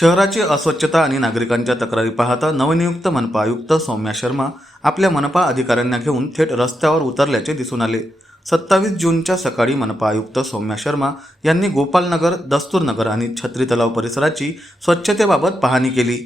शहराची अस्वच्छता आणि नागरिकांच्या तक्रारी पाहता नवनियुक्त मनपा आयुक्त सौम्या शर्मा आपल्या मनपा अधिकाऱ्यांना घेऊन थेट रस्त्यावर उतरल्याचे दिसून आले. सत्तावीस जूनच्या सकाळी मनपा आयुक्त सौम्या शर्मा यांनी गोपालनगर दस्तूरनगर आणि छत्री तलाव परिसराची स्वच्छतेबाबत पाहणी केली.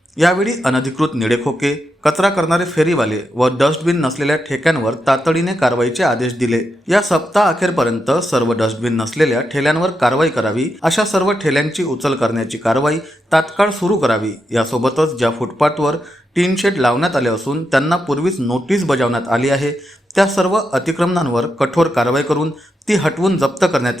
यावेळी अनधिकृत निडेखोके कचरा करणारे फेरीवाले व डस्टबिन नसलेल्या ठेक्यांवर तातडीने कारवाईचे आदेश दिले. या सप्ताह अखेरपर्यंत सर्व डस्टबिन नसलेल्या ठेल्यांवर कारवाई करावी अशा सर्व ठेल्यांची उचल करण्याची कारवाई तात्काळ सुरू करावी. यासोबतच ज्या फुटपाथवर टीन शेड लावण्यात आले असून त्यांना पूर्वीच नोटीस बजावण्यात आली आहे त्या सर्व अतिक्रमणांवर कठोर कारवाई करून ती हटवून जप्त करण्यात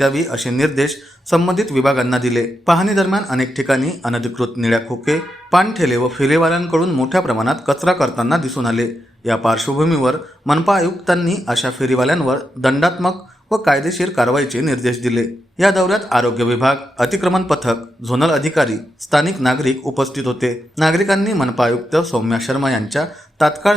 यावी असे निर्देश संबंधित विभागांना दिले. पाहणी दरम्यान अनेक ठिकाणी अनधिकृत निळ्या खोके पानठेले व फेरीवाल्यांकडून मोठ्या प्रमाणात कचरा करताना दिसून आले. या पार्श्वभूमीवर मनपा आयुक्तांनी अशा फेरीवाल्यांवर दंडात्मक व कायदेशीर कारवाईचे निर्देश दिले. या दौऱ्यात आरोग्य विभाग अतिक्रमण पथक झोनल अधिकारी स्थानिक नागरिक उपस्थित होते. नागरिकांनी मनपा आयुक्त सौम्या शर्मा यांच्या तात्काळ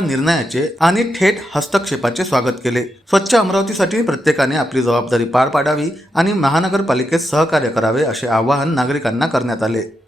निर्णयाचे आणि थेट हस्तक्षेपाचे स्वागत केले. स्वच्छ अमरावतीसाठी प्रत्येकाने आपली जबाबदारी पार पाडावी आणि महानगरपालिकेत सहकार्य करावे असे आवाहन नागरिकांना करण्यात आले.